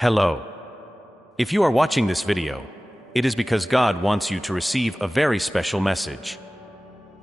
Hello. If you are watching this video, it is because God wants you to receive a very special message.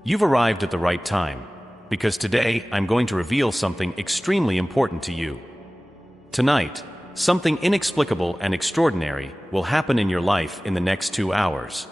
You've arrived at the right time, because today I'm going to reveal something extremely important to you. Tonight, something inexplicable and extraordinary will happen in your life in the next two hours.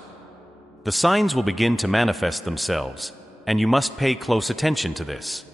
The signs will begin to manifest themselves, and you must pay close attention to this.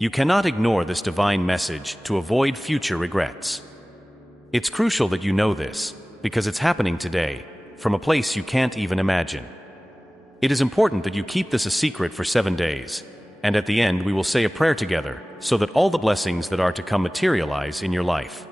You cannot ignore this divine message to avoid future regrets. It's crucial that you know this, because it's happening today, from a place you can't even imagine. It is important that you keep this a secret for seven days, and at the end we will say a prayer together, so that all the blessings that are to come materialize in your life.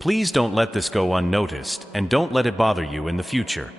Please don't let this go unnoticed, and don't let it bother you in the future.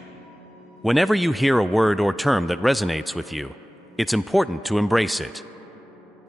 Whenever you hear a word or term that resonates with you, it's important to embrace it.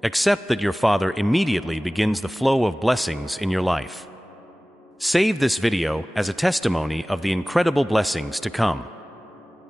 Accept that your Father immediately begins the flow of blessings in your life. Save this video as a testimony of the incredible blessings to come.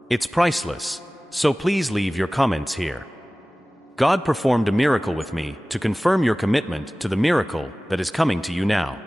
It's priceless, so please leave your comments here. God performed a miracle with me to confirm your commitment to the miracle that is coming to you now.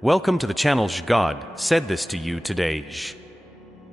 Welcome to the channel God said this to you today.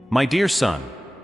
My dear son,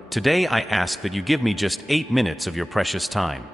today I ask that you give me just 8 minutes of your precious time.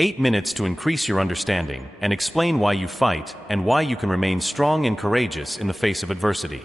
8 minutes to increase your understanding and explain why you fight and why you can remain strong and courageous in the face of adversity.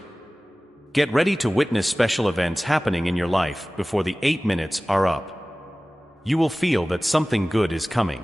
Get ready to witness special events happening in your life before the 8 minutes are up. You will feel that something good is coming.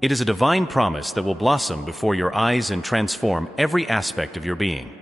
It is a divine promise that will blossom before your eyes and transform every aspect of your being.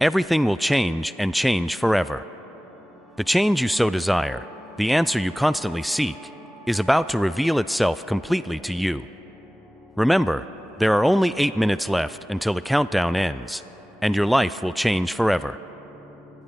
Everything will change and change forever. The change you so desire, the answer you constantly seek, is about to reveal itself completely to you. Remember, there are only eight minutes left until the countdown ends, and your life will change forever.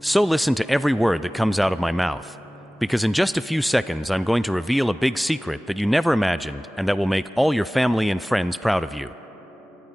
So listen to every word that comes out of my mouth, because in just a few seconds I'm going to reveal a big secret that you never imagined and that will make all your family and friends proud of you.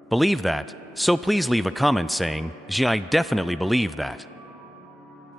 Believe that, so please leave a comment saying, I definitely believe that.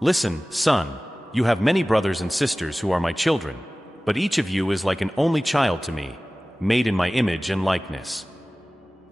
Listen, son, you have many brothers and sisters who are my children, but each of you is like an only child to me, made in my image and likeness.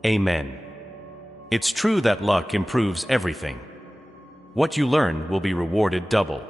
Amen. It's true that luck improves everything. What you learn will be rewarded double.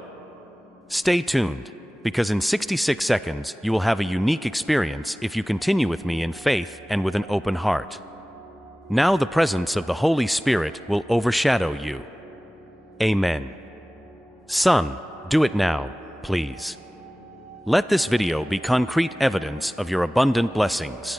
Stay tuned, because in 66 seconds you will have a unique experience if you continue with me in faith and with an open heart. Now the presence of the Holy Spirit will overshadow you. Amen. Son, do it now, please. Let this video be concrete evidence of your abundant blessings.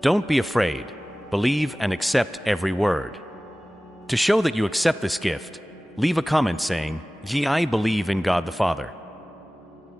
Don't be afraid, believe and accept every word. To show that you accept this gift, leave a comment saying, Ye I believe in God the Father.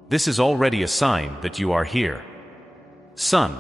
This is already a sign that you are here. Son,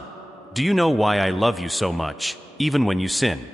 do you know why I love you so much, even when you sin?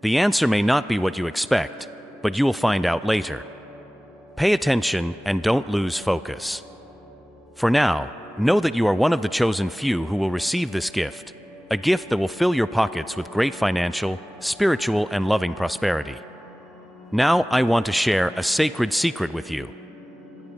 The answer may not be what you expect, but you will find out later. Pay attention and don't lose focus. For now, know that you are one of the chosen few who will receive this gift, a gift that will fill your pockets with great financial, spiritual, and loving prosperity. Now I want to share a sacred secret with you.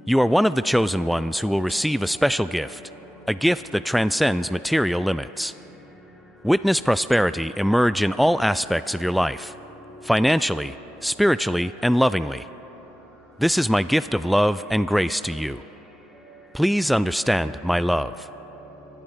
You are one of the chosen ones who will receive a special gift, a gift that transcends material limits. Witness prosperity emerge in all aspects of your life, financially, spiritually, and lovingly. This is my gift of love and grace to you. Please understand my love.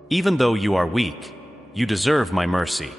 Even though you are weak, you deserve my mercy.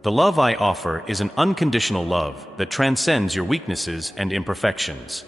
The love I offer is an unconditional love that transcends your weaknesses and imperfections.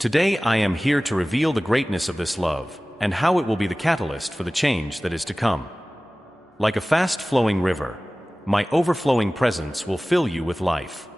Today I am here to reveal the greatness of this love and how it will be the catalyst for the change that is to come. Like a fast-flowing river, my overflowing presence will fill you with life.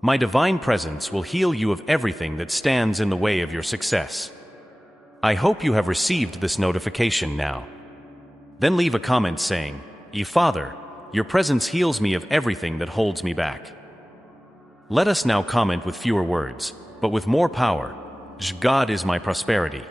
My divine presence will heal you of everything that stands in the way of your success. I hope you have received this notification now. Then leave a comment saying, Ye Father, your presence heals me of everything that holds me back. Let us now comment with fewer words, but with more power. God is my prosperity.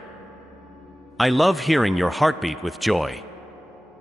I love hearing your heartbeat with joy.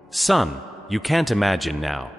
Son, you can't imagine now.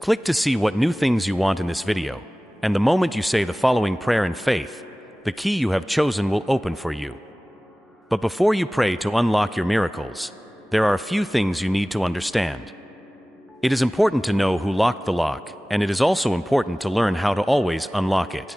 Click to see what new things you want in this video, and the moment you say the following prayer in faith, the key you have chosen will open for you. But before you pray to unlock your miracles, there are a few things you need to understand. It is important to know who locked the lock, and it is also important to learn how to always unlock it.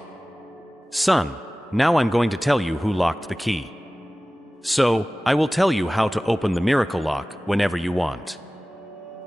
Son, now I'm going to tell you who locked the key. So, I will tell you how to open the miracle lock whenever you want.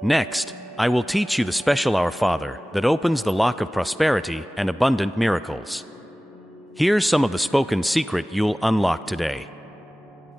Next, I will teach you the special Our Father that opens the lock of prosperity and abundant miracles. Here's some of the spoken secret you'll unlock today.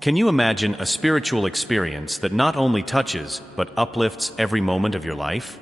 Can you imagine a spiritual experience that not only touches, but uplifts every moment of your life?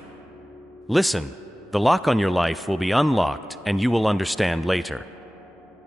Listen, the lock on your life will be unlocked and you will understand later.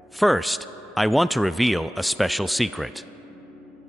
First, I want to reveal a special secret.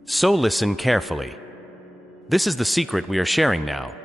So listen carefully. This is the secret we are sharing now.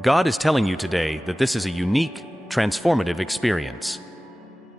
God is telling you today that this is a unique, transformative experience.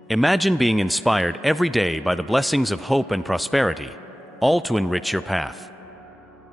Imagine being inspired every day by the blessings of hope and prosperity, all to enrich your path.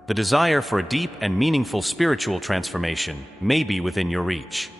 The desire for a deep and meaningful spiritual transformation may be within your reach.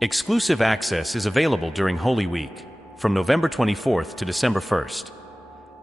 Exclusive access is available during Holy Week, from November 24th to December 1st.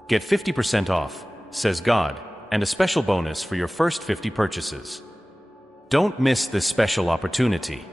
Get 50% off, says God, and a special bonus for your first 50 purchases. Don't miss this special opportunity.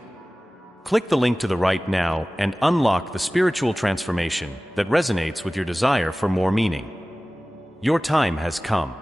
Click the link to the right now and unlock the spiritual transformation that resonates with your desire for more meaning. Your time has come.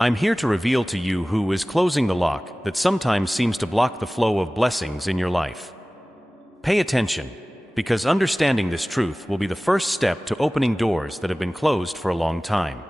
I'm here to reveal to you who is closing the lock that sometimes seems to block the flow of blessings in your life. Pay attention, because understanding this truth will be the first step to opening doors that have been closed for a long time.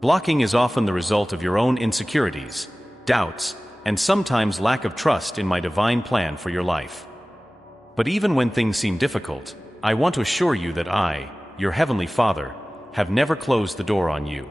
Blocking is often the result of your own insecurities, doubts, and sometimes lack of trust in my divine plan for your life. But even when things seem difficult, I want to assure you that I, your Heavenly Father, have never closed the door on you.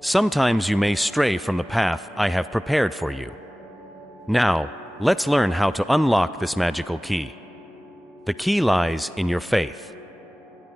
Sometimes you may stray from the path I have prepared for you. Now, let's learn how to unlock this magical key. The key lies in your faith.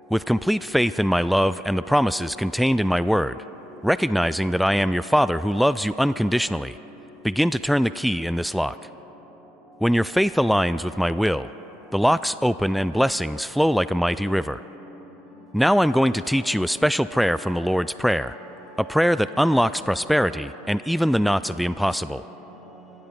With complete faith in my love and the promises contained in my word, recognizing that I am your Father who loves you unconditionally, begin to turn the key in this lock. When your faith aligns with my will, the locks open and blessings flow like a mighty river. Now I'm going to teach you a special prayer from the Lord's Prayer, a prayer that unlocks prosperity and even the knots of the impossible.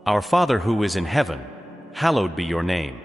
Our Father who is in heaven, hallowed be your name.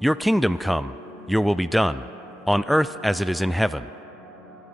Your kingdom come, your will be done, on earth as it is in heaven.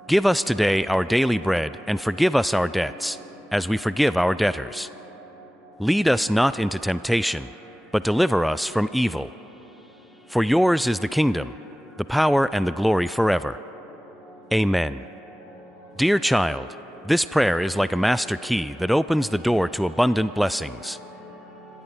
Give us today our daily bread and forgive us our debts, as we forgive our debtors. Lead us not into temptation, but deliver us from evil. For yours is the kingdom, the power and the glory forever. Amen. Dear child, this prayer is like a master key that opens the door to abundant blessings.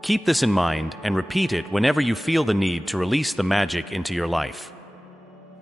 Keep this in mind and repeat it whenever you feel the need to release the magic into your life.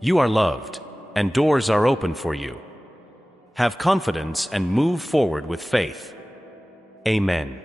You are loved, and doors are open for you. Have confidence and move forward with faith. Amen.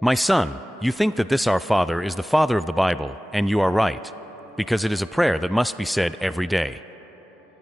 My son, you think that this Our Father is the Father of the Bible, and you are right because it is a prayer that must be said every day.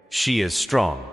She is strong.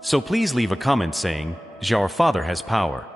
So please leave a comment saying, Your Father has power.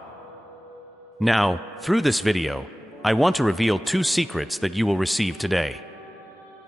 Now, through this video, I want to reveal two secrets that you will receive today.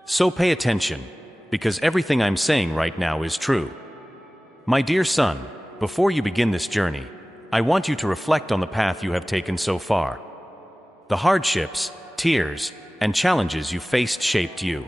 So pay attention, because everything I'm saying right now is true. My dear son, before you begin this journey, I want you to reflect on the path you have taken so far. The hardships, tears, and challenges you faced shaped you.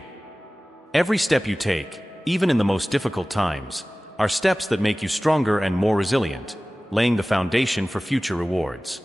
Every step you take, even in the most difficult times, are steps that make you stronger and more resilient, laying the foundation for future rewards.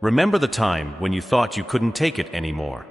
Remember the time when you thought you couldn't take it anymore.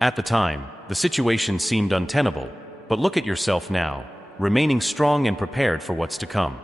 At the time, the situation seemed untenable, but look at yourself now, remaining strong and prepared for what's to come.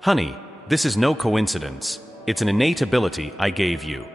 Honey, this is no coincidence, it's an innate ability I gave you.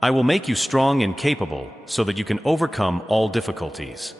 I will make you strong and capable so that you can overcome all difficulties.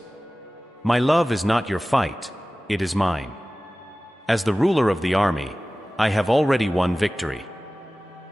My love is not your fight, it is mine. As the ruler of the army, I have already won victory.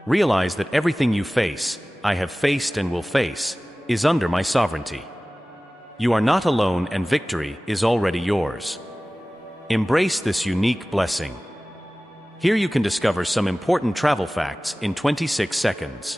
Realize that everything you face, I have faced and will face, is under my sovereignty. You are not alone and victory is already yours. Embrace this unique blessing. Here you can discover some important travel facts in 26 seconds.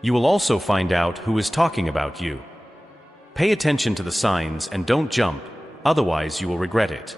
You will also find out who is talking about you. Pay attention to the signs and don't jump, otherwise you will regret it.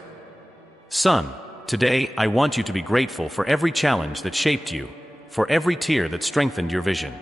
Son, today I want you to be grateful for every challenge that shaped you, for every tear that strengthened your vision.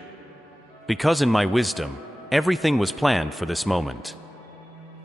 Because in my wisdom, everything was planned for this moment.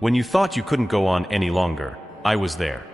When you thought you couldn't go on any longer, I was there.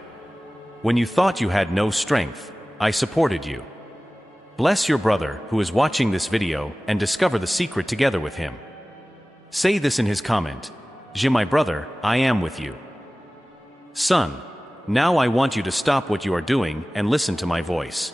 When you thought you had no strength, I supported you. Bless your brother who is watching this video and discover the secret together with him. Say this in his comment, Je my brother, I am with you. Son, now I want you to stop what you are doing and listen to my voice.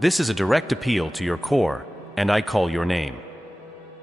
This is a direct appeal to your core, and I call your name.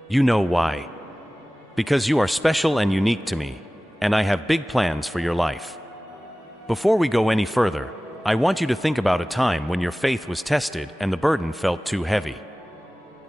You know why. Because you are special and unique to me, and I have big plans for your life. Before we go any further, I want you to think about a time when your faith was tested and the burden felt too heavy.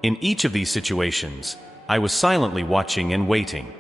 In each of these situations, I was silently watching and waiting.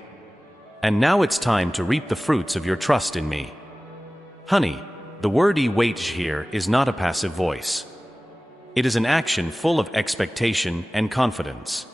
And now it's time to reap the fruits of your trust in me. Honey, the word wait here is not a passive voice. It is an action full of expectation and confidence.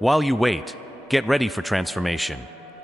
While you wait, get ready for transformation,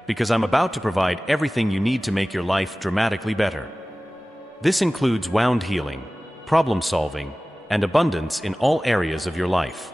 because I'm about to provide everything you need to make your life dramatically better. This includes wound healing, problem solving, and abundance in all areas of your life.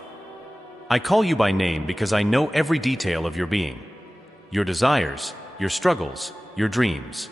I call you by name because I know every detail of your being, your desires, your struggles, your dreams.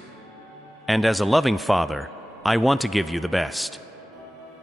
And as a loving father, I want to give you the best.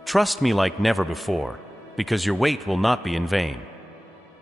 Trust me like never before, because your wait will not be in vain.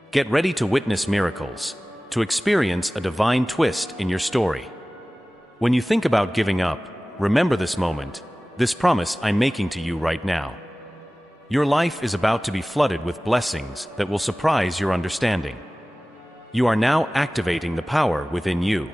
Get ready to witness miracles, to experience a divine twist in your story. When you think about giving up, Remember this moment, this promise I'm making to you right now. Your life is about to be flooded with blessings that will surprise your understanding. You are now activating the power within you.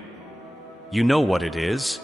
You know what it is?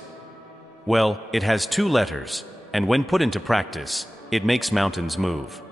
Well, it has two letters, and when put into practice, it makes mountains move.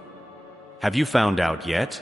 Have you found out yet?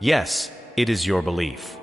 Yes, it is your belief.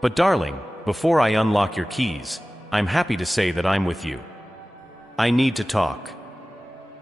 But darling, before I unlock your keys, I'm happy to say that I'm with you. I need to talk.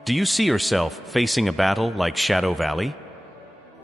Do you see yourself facing a battle like Shadow Valley?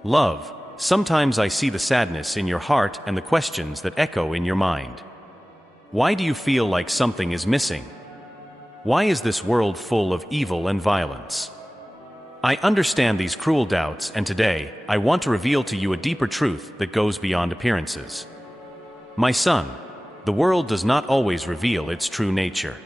Love, sometimes I see the sadness in your heart and the questions that echo in your mind. Why do you feel like something is missing? Why is this world full of evil and violence? I understand these cruel doubts, and today I want to reveal to you a deeper truth that goes beyond appearances. My son, the world does not always reveal its true nature.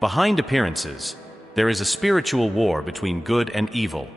Behind appearances, there is a spiritual war between good and evil.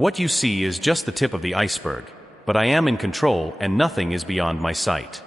What you see is just the tip of the iceberg, but I am in control and nothing is beyond my sight.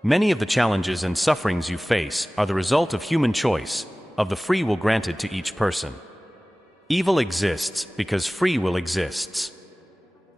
Many of the challenges and sufferings you face are the result of human choice, of the free will granted to each person. Evil exists because free will exists.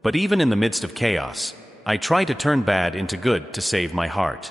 But even in the midst of chaos, I try to turn bad into good to save my heart.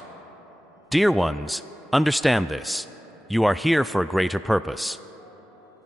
Dear ones, understand this. You are here for a greater purpose.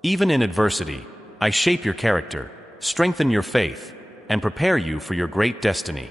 Even in adversity, I shape your character, strengthen your faith, and prepare you for your great destiny.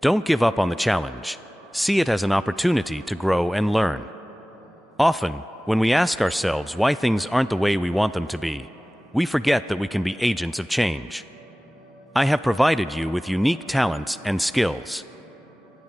Don't give up on the challenge. See it as an opportunity to grow and learn. Often, when we ask ourselves why things aren't the way we want them to be, we forget that we can be agents of change. I have provided you with unique talents and skills.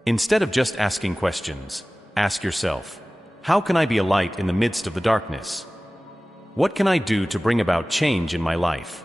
Instead of just asking questions, ask yourself, how can I be a light in the midst of the darkness? What can I do to bring about change in my life?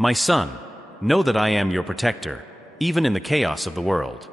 My son, know that I am your protector, even in the chaos of the world.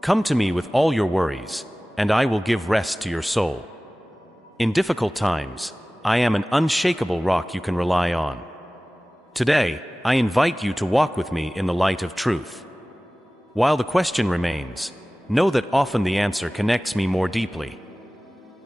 Come to me with all your worries, and I will give rest to your soul. In difficult times, I am an unshakable rock you can rely on. Today, I invite you to walk with me in the light of truth. While the question remains, know that often the answer connects me more deeply.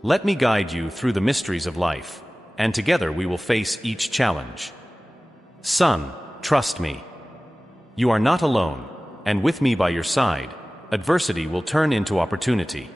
Let me guide you through the mysteries of life, and together we will face each challenge. Son, trust me. You are not alone, and with me by your side, adversity will turn into opportunity.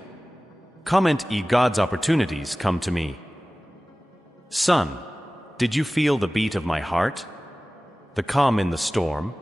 Comment e God's opportunities come to me. Son, did you feel the beat of my heart? The calm in the storm?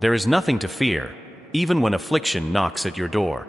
There is nothing to fear, even when affliction knocks at your door.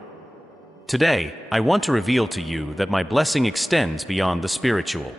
Today, I want to reveal to you that my blessing extends beyond the spiritual.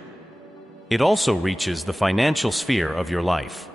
It also reaches the financial sphere of your life.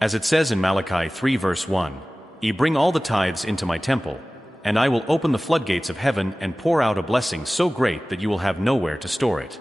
As it says in Malachi 3 verse 1, Ye bring all the tithes into my temple, and I will open the floodgates of heaven and pour out a blessing so great that you will have nowhere to store it.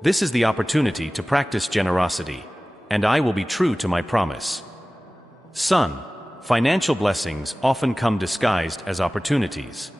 This is the opportunity to practice generosity, and I will be true to my promise. Son, financial blessings often come disguised as opportunities.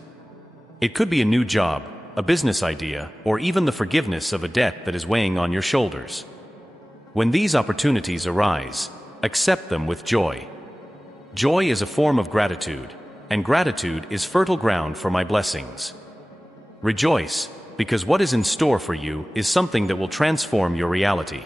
It could be a new job, a business idea, or even the forgiveness of a debt that is weighing on your shoulders. When these opportunities arise, accept them with joy. Joy is a form of gratitude, and gratitude is fertile ground for my blessings. Rejoice, because what is in store for you is something that will transform your reality.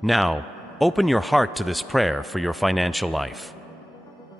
Now, open your heart to this prayer for your financial life.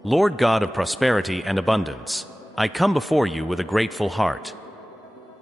Lord God of prosperity and abundance, I come before you with a grateful heart.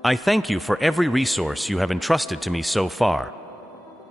I thank you for every resource you have entrusted to me so far.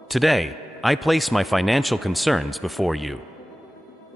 Today, I place my financial concerns before you.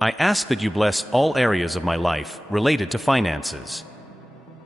I ask that you bless all areas of my life related to finances.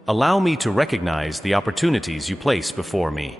Allow me to recognize the opportunities you place before me.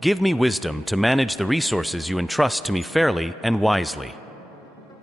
Give me wisdom to manage the resources you entrust to me fairly and wisely.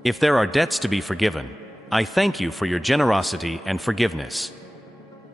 If there are debts to be forgiven, I thank you for your generosity and forgiveness.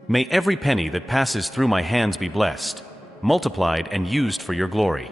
May every penny that passes through my hands be blessed, multiplied and used for your glory.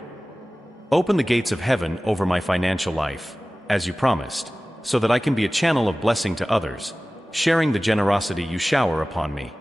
Open the gates of heaven over my financial life, as you promised, so that I can be a channel of blessing to others, sharing the generosity you shower upon me.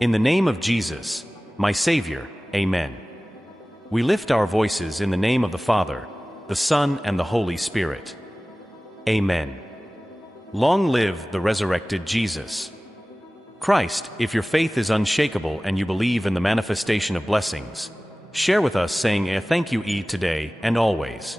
In the name of Jesus, my Savior, Amen. We lift our voices in the name of the Father, the Son, and the Holy Spirit. Amen. Long live the resurrected Jesus. Christ, if your faith is unshakable and you believe in the manifestation of blessings, share with us saying a thank you e today and always.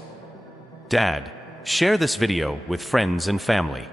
Dad, Share this video with friends and family.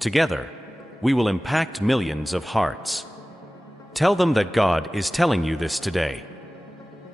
Together, we will impact millions of hearts. Tell them that God is telling you this today.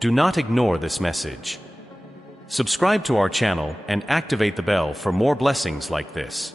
Do not ignore this message. Subscribe to our channel and activate the bell for more blessings like this.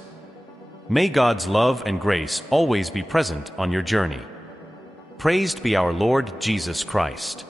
May God's love and grace always be present on your journey. Praised be our Lord Jesus Christ.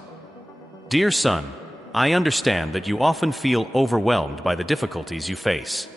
Dear son, I understand that you often feel overwhelmed by the difficulties you face.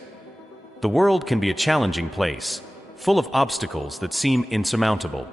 The world can be a challenging place, full of obstacles that seem insurmountable.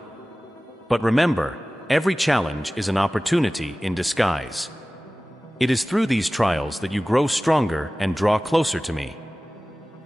But remember, every challenge is an opportunity in disguise. It is through these trials that you grow stronger and draw closer to me.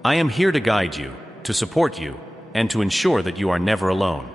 I am here to guide you, to support you, and to ensure that you are never alone.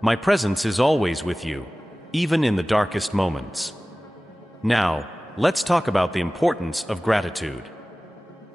My presence is always with you, even in the darkest moments. Now, let's talk about the importance of gratitude.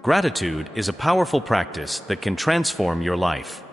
Gratitude is a powerful practice that can transform your life.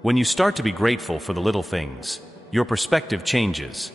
When you start to be grateful for the little things, your perspective changes.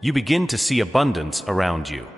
You begin to see abundance around you.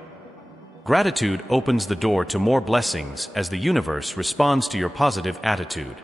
Gratitude opens the door to more blessings as the universe responds to your positive attitude.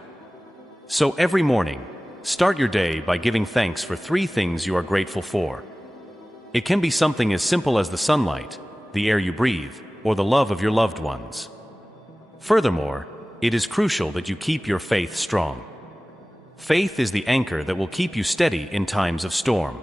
So every morning, start your day by giving thanks for three things you are grateful for. It can be something as simple as the sunlight, the air you breathe, or the love of your loved ones. Furthermore, it is crucial that you keep your faith strong. Faith is the anchor that will keep you steady in times of storm.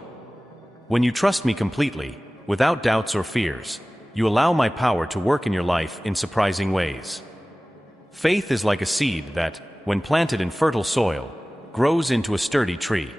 When you trust me completely, without doubts or fears, you allow my power to work in your life in surprising ways. Faith is like a seed that, when planted in fertile soil, grows into a sturdy tree.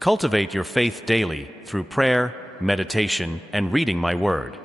Cultivate your faith daily through prayer, meditation, and reading my word.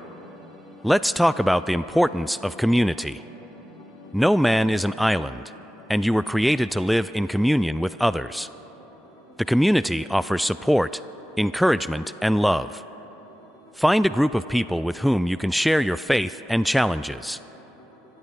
Let's talk about the importance of community. No man is an island, and you were created to live in communion with others. The community offers support, encouragement, and love. Find a group of people with whom you can share your faith and challenges.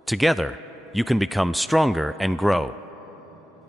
Together, you can become stronger and grow.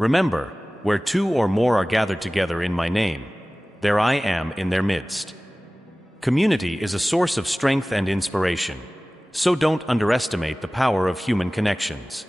Remember, where two or more are gathered together in my name, there I am in their midst. Community is a source of strength and inspiration, so don't underestimate the power of human connections.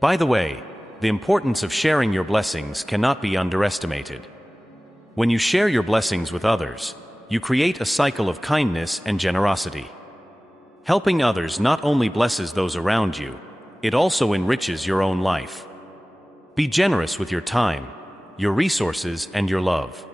By the way, the importance of sharing your blessings cannot be underestimated. When you share your blessings with others, you create a cycle of kindness and generosity. Helping others not only blesses those around you, it also enriches your own life. Be generous with your time, your resources, and your love.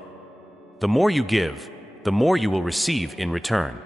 The more you give, the more you will receive in return.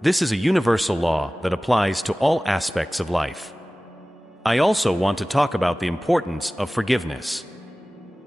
This is a universal law that applies to all aspects of life. I also want to talk about the importance of forgiveness.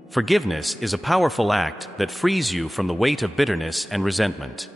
Forgiveness is a powerful act that frees you from the weight of bitterness and resentment.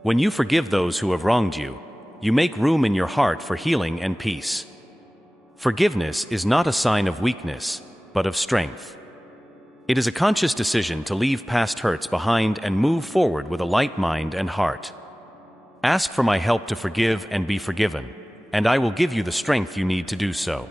When you forgive those who have wronged you, you make room in your heart for healing and peace. Forgiveness is not a sign of weakness, but of strength. It is a conscious decision to leave past hurts behind and move forward with a light mind and heart. Ask for my help to forgive and be forgiven, and I will give you the strength you need to do so.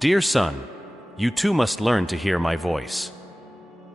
Dear son, you too must learn to hear my voice.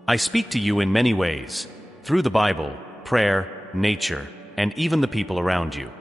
I speak to you in many ways, through the Bible, prayer, nature, and even the people around you.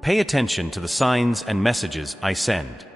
Pay attention to the signs and messages I send.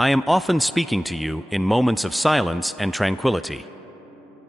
I am often speaking to you in moments of silence and tranquility.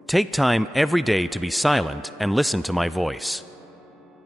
Take time every day to be silent and listen to my voice.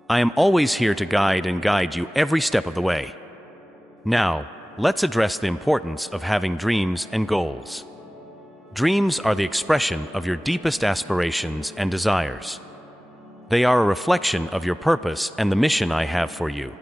I am always here to guide and guide you every step of the way. Now, let's address the importance of having dreams and goals. Dreams are the expression of your deepest aspirations and desires. They are a reflection of your purpose and the mission I have for you.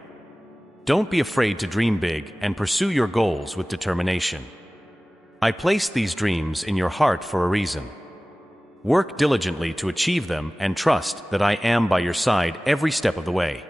Don't be afraid to dream big and pursue your goals with determination. I placed these dreams in your heart for a reason. Work diligently to achieve them and trust that I am by your side every step of the way.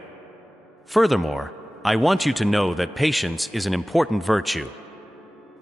Furthermore, I want you to know that patience is an important virtue.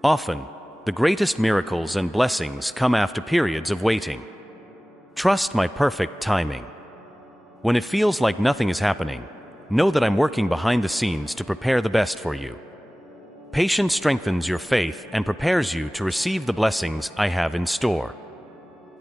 Often, the greatest miracles and blessings come after periods of waiting. Trust my perfect timing. When it feels like nothing is happening, know that I'm working behind the scenes to prepare the best for you. Patience strengthens your faith and prepares you to receive the blessings I have in store.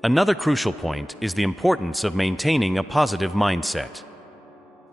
Another crucial point is the importance of maintaining a positive mindset.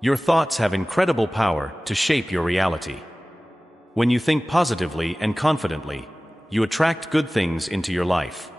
Your thoughts have incredible power to shape your reality. When you think positively and confidently, you attract good things into your life.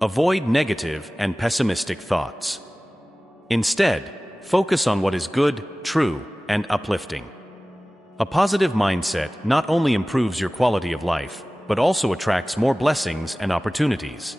Avoid negative and pessimistic thoughts. Instead, focus on what is good, true, and uplifting. A positive mindset not only improves your quality of life, but also attracts more blessings and opportunities.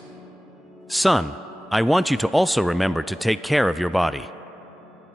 Son, I want you to also remember to take care of your body.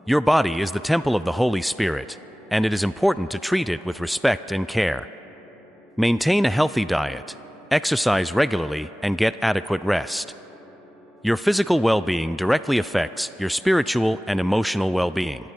Your body is the temple of the Holy Spirit, and it is important to treat it with respect and care. Maintain a healthy diet, exercise regularly, and get adequate rest. Your physical well-being directly affects your spiritual and emotional well-being.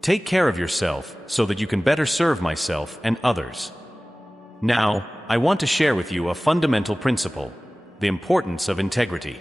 Take care of yourself so that you can better serve myself and others. Now, I want to share with you a fundamental principle, the importance of integrity.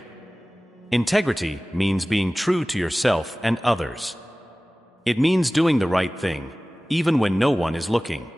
Integrity means being true to yourself and others. It means doing the right thing, even when no one is looking.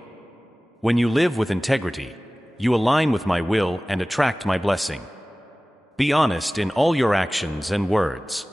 When you live with integrity, you align with my will and attract my blessing. Be honest in all your actions and words.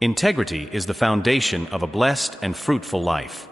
Integrity is the foundation of a blessed and fruitful life.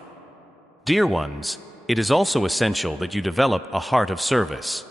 Dear ones, it is also essential that you develop a heart of service.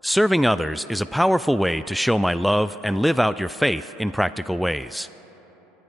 Serving others is a powerful way to show my love and live out your faith in practical ways.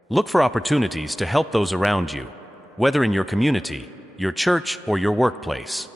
Look for opportunities to help those around you, whether in your community, your church, or your workplace.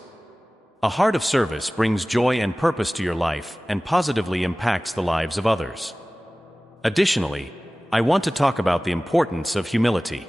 A heart of service brings joy and purpose to your life and positively impacts the lives of others. Additionally, I want to talk about the importance of humility.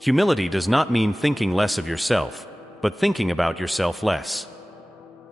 Humility does not mean thinking less of yourself, but thinking about yourself less.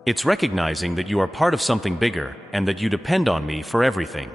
It's recognizing that you are part of something bigger and that you depend on me for everything.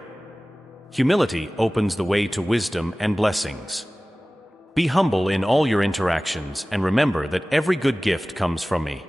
Humility opens the way to wisdom and blessings. Be humble in all your interactions and remember that every good gift comes from me.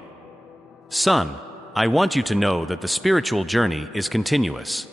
Son, I want you to know that the spiritual journey is continuous.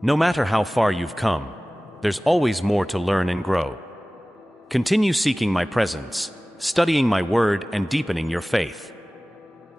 No matter how far you've come, there's always more to learn and grow. Continue seeking my presence, studying my word and deepening your faith.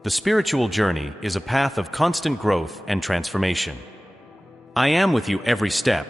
The spiritual journey is a path of constant growth and transformation. I am with you every step,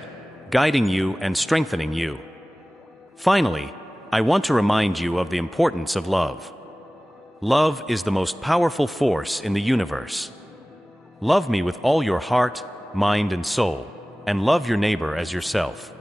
guiding you and strengthening you. Finally, I want to remind you of the importance of love. Love is the most powerful force in the universe. Love me with all your heart, mind, and soul, and love your neighbor as yourself.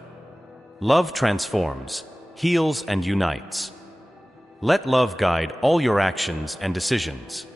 Love transforms, heals, and unites. Let love guide all your actions and decisions.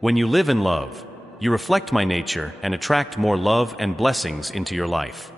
When you live in love, you reflect my nature and attract more love and blessings into your life.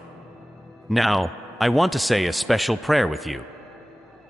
Now, I want to say a special prayer with you.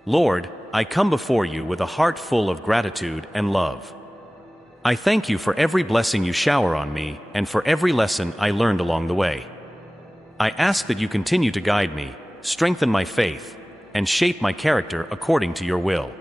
Lord, I come before you with a heart full of gratitude and love. I thank you for every blessing you shower on me and for every lesson I learned along the way. I ask that you continue to guide me, strengthen my faith, and shape my character according to your will.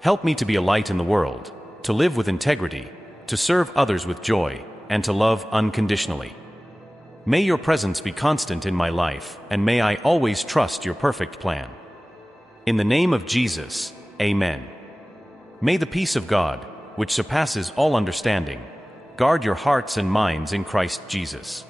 Help me to be a light in the world, to live with integrity, to serve others with joy, and to love unconditionally. May your presence be constant in my life, and may I always trust your perfect plan. In the name of Jesus, Amen. May the peace of God, which surpasses all understanding, guard your hearts and minds in Christ Jesus.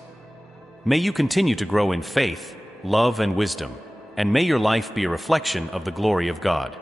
May you continue to grow in faith, love, and wisdom, and may your life be a reflection of the glory of God.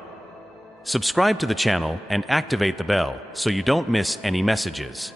Subscribe to the channel and activate the bell so you don't miss any messages.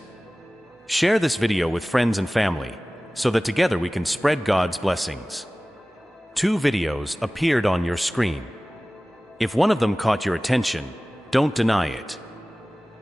Share this video with friends and family so that together we can spread God's blessings. Two videos appeared on your screen. If one of them caught your attention, don't deny it.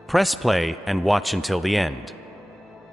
Press play and watch until the end.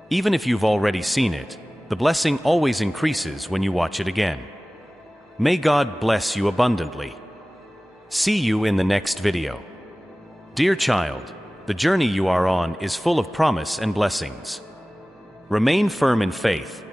Even if you've already seen it, the blessing always increases when you watch it again. May God bless you abundantly. See you in the next video. Dear child, the journey you are on is full of promise and blessings. Remain firm in faith,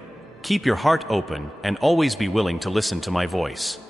keep your heart open, and always be willing to listen to my voice.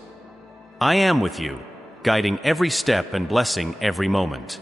I am with you, guiding every step and blessing every moment.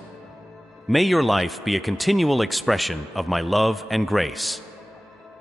May your life be a continual expression of my love and grace.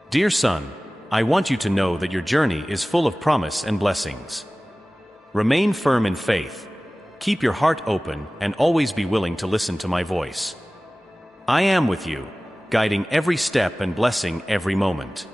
Dear son, I want you to know that your journey is full of promise and blessings. Remain firm in faith, keep your heart open, and always be willing to listen to my voice. I am with you, guiding every step and blessing every moment.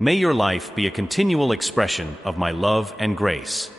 May your life be a continual expression of my love and grace.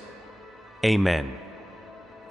Amen.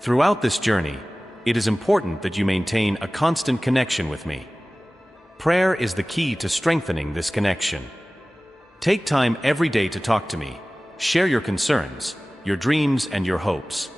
Throughout this journey, it is important that you maintain a constant connection with me. Prayer is the key to strengthening this connection. Take time every day to talk to me, share your concerns, your dreams, and your hopes.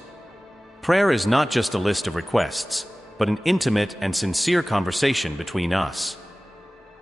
Prayer is not just a list of requests, but an intimate and sincere conversation between us.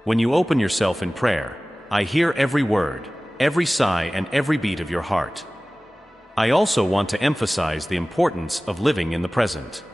When you open yourself in prayer, I hear every word, every sigh, and every beat of your heart. I also want to emphasize the importance of living in the present.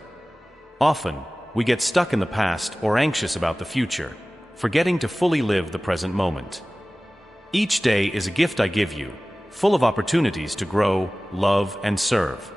Often, we get stuck in the past or anxious about the future, forgetting to fully live the present moment. Each day is a gift I give you, full of opportunities to grow, love, and serve.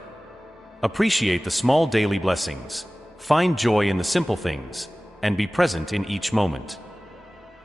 Appreciate the small daily blessings, find joy in the simple things, and be present in each moment.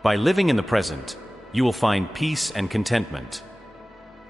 By living in the present, you will find peace and contentment.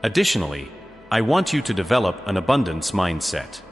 Additionally, I want you to develop an abundance mindset.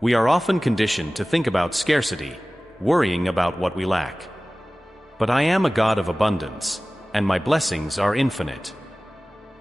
We are often conditioned to think about scarcity, worrying about what we lack. But I am a God of abundance, and my blessings are infinite.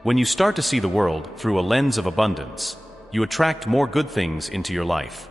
When you start to see the world through a lens of abundance, you attract more good things into your life.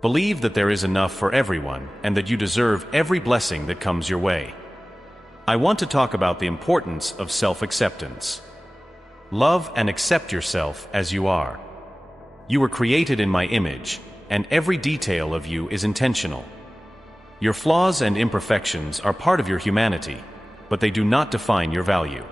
Believe that there is enough for everyone and that you deserve every blessing that comes your way. I want to talk about the importance of self-acceptance. Love and accept yourself as you are. You were created in my image, and every detail of you is intentional. Your flaws and imperfections are part of your humanity, but they do not define your value.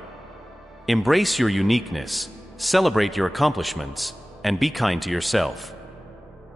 Embrace your uniqueness, celebrate your accomplishments, and be kind to yourself.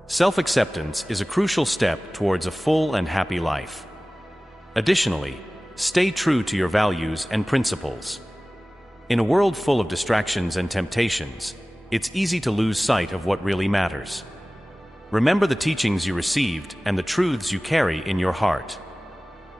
Self-acceptance is a crucial step towards a full and happy life. Additionally, Stay true to your values and principles. In a world full of distractions and temptations, it's easy to lose sight of what really matters. Remember the teachings you received and the truths you carry in your heart.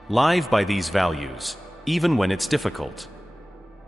Live by these values, even when it's difficult.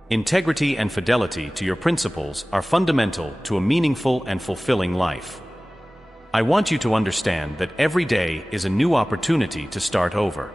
Integrity and fidelity to your principles are fundamental to a meaningful and fulfilling life. I want you to understand that every day is a new opportunity to start over.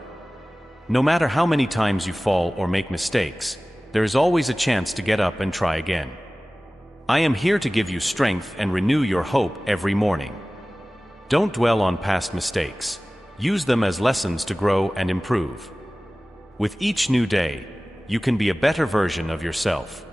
No matter how many times you fall or make mistakes, there is always a chance to get up and try again. I am here to give you strength and renew your hope every morning. Don't dwell on past mistakes. Use them as lessons to grow and improve. With each new day, you can be a better version of yourself.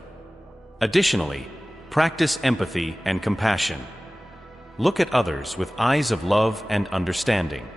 Additionally, practice empathy and compassion. Look at others with eyes of love and understanding.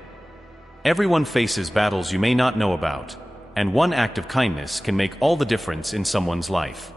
Everyone faces battles you may not know about, and one act of kindness can make all the difference in someone's life.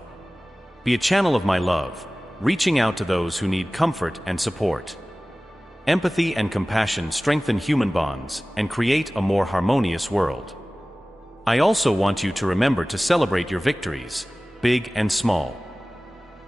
Be a channel of my love, reaching out to those who need comfort and support. Empathy and compassion strengthen human bonds and create a more harmonious world. I also want you to remember to celebrate your victories, big and small.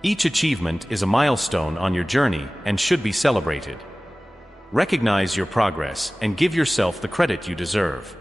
Each achievement is a milestone on your journey and should be celebrated. Recognize your progress and give yourself the credit you deserve.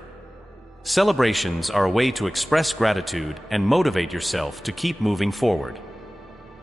Celebrations are a way to express gratitude and motivate yourself to keep moving forward.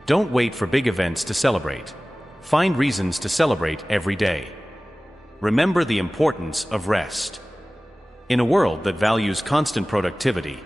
Don't wait for big events to celebrate. Find reasons to celebrate every day. Remember the importance of rest. In a world that values constant productivity,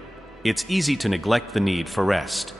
it's easy to neglect the need for rest.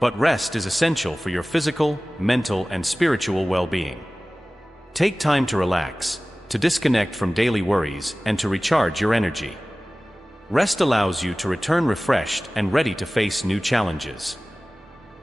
But rest is essential for your physical, mental, and spiritual well-being. Take time to relax, to disconnect from daily worries, and to recharge your energy. Rest allows you to return refreshed and ready to face new challenges.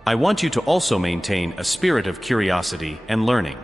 I want you to also maintain a spirit of curiosity and learning.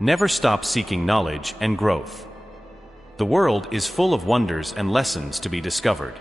Never stop seeking knowledge and growth. The world is full of wonders and lessons to be discovered.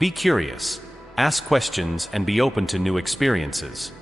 Be curious, ask questions, and be open to new experiences.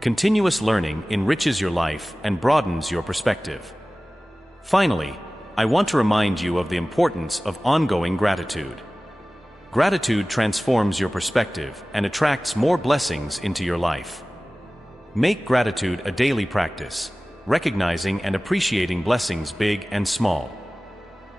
Continuous learning enriches your life and broadens your perspective. Finally, I want to remind you of the importance of ongoing gratitude. Gratitude transforms your perspective and attracts more blessings into your life. Make gratitude a daily practice, recognizing and appreciating blessings big and small.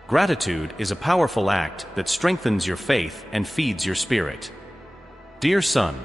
Gratitude is a powerful act that strengthens your faith and feeds your spirit. Dear son,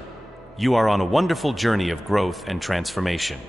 you are on a wonderful journey of growth and transformation.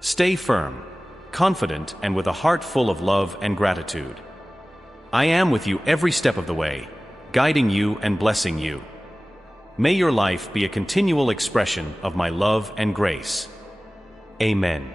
Stay firm, confident, and with a heart full of love and gratitude. I am with you every step of the way, guiding you and blessing you. May your life be a continual expression of my love and grace. Amen.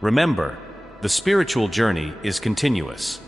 Remember, the spiritual journey is continuous.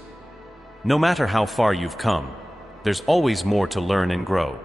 No matter how far you've come, there's always more to learn and grow.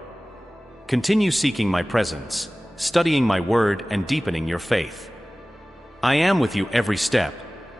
Continue seeking my presence, studying my word, and deepening your faith. I am with you every step,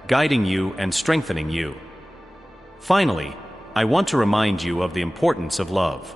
guiding you and strengthening you. Finally, I want to remind you of the importance of love.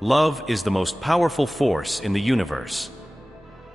Love is the most powerful force in the universe.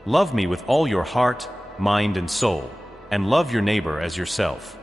Love me with all your heart, mind, and soul, and love your neighbor as yourself.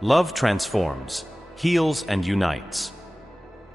Love transforms, heals, and unites.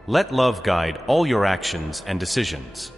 Let love guide all your actions and decisions.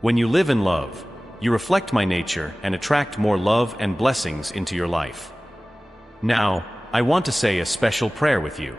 When you live in love, you reflect my nature and attract more love and blessings into your life. Now, I want to say a special prayer with you.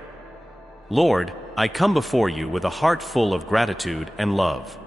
Lord, I come before you with a heart full of gratitude and love.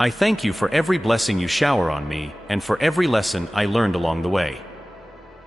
I thank you for every blessing you shower on me and for every lesson I learned along the way.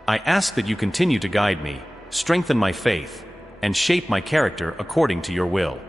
I ask that you continue to guide me, strengthen my faith, and shape my character according to your will.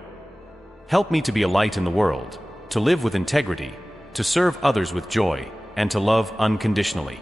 Help me to be a light in the world, to live with integrity, to serve others with joy, and to love unconditionally.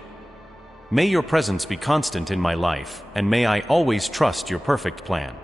May your presence be constant in my life, and may I always trust your perfect plan.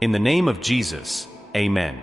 In the name of Jesus, Amen.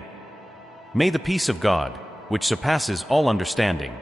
May the peace of God, which surpasses all understanding,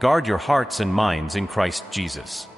guard your hearts and minds in Christ Jesus.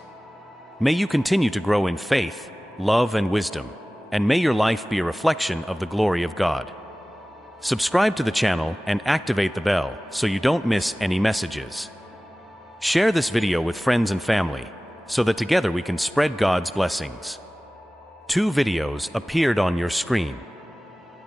May you continue to grow in faith, love, and wisdom, and may your life be a reflection of the glory of God. Subscribe to the channel and activate the bell so you don't miss any messages. Share this video with friends and family so that together we can spread God's blessings. Two videos appeared on your screen.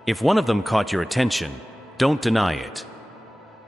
If one of them caught your attention, don't deny it.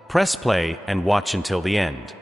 Press play and watch until the end.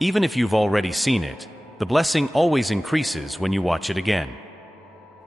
Even if you've already seen it, the blessing always increases when you watch it again.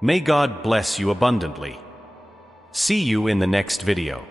May God bless you abundantly. See you in the next video.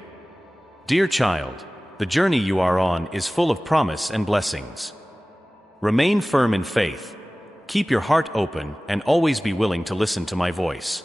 Dear child, the journey you are on is full of promise and blessings. Remain firm in faith Keep your heart open and always be willing to listen to my voice.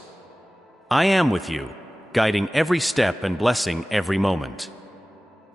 I am with you, guiding every step and blessing every moment.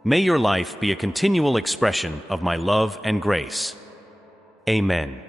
May your life be a continual expression of my love and grace. Amen.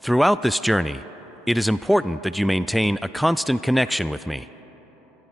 Throughout this journey, it is important that you maintain a constant connection with me.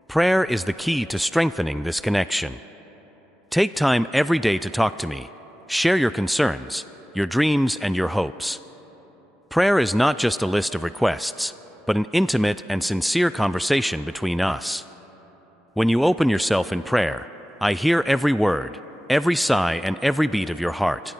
Prayer is the key to strengthening this connection. Take time every day to talk to me, share your concerns, your dreams, and your hopes. Prayer is not just a list of requests, but an intimate and sincere conversation between us. When you open yourself in prayer, I hear every word, every sigh, and every beat of your heart.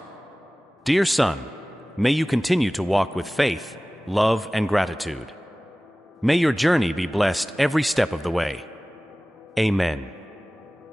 Dear son, may you continue to walk with faith, love, and gratitude. May your journey be blessed every step of the way. Amen.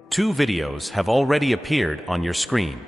Two videos have already appeared on your screen.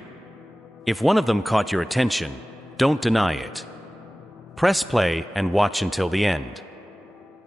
If one of them caught your attention, don't deny it. Press play and watch until the end.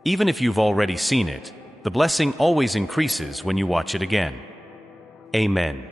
Even if you've already seen it, the blessing always increases when you watch it again. Amen.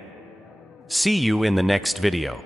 See you in the next video.